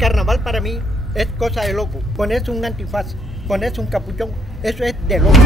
carnaval para mí es cosa de loco. Ponerse un antifaz, ponerse un capuchón, eso es de loco.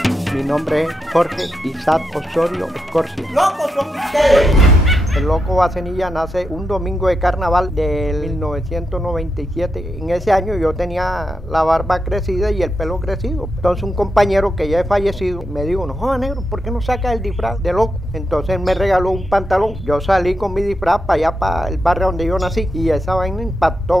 Mi nombre es Jorge Isaac Osorio Escorcia. ¡Locos son ustedes! El Loco Bacenilla nace un domingo de carnaval del 1997. En ese año yo tenía la barba crecida y el pelo crecido. Entonces un compañero que ya es fallecido me dijo, no joda negro, ¿por qué no sacas el disfraz de loco? Entonces me regaló un pantalón. Yo salí con mi disfraz para allá, para el barrio donde yo nací. Y esa vaina impactó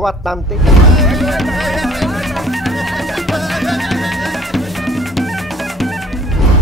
bastante.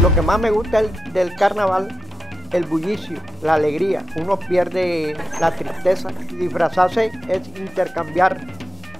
Lo que más me gusta del, del carnaval el bullicio, la alegría. Uno pierde la tristeza. Disfrazarse es intercambiar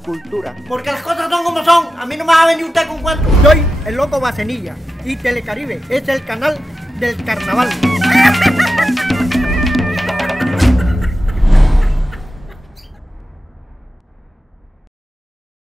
cultura. Porque las cosas son como son. A mí no me va a venir usted con cuento. Soy el loco Bacenilla y Telecaribe es el canal del carnaval.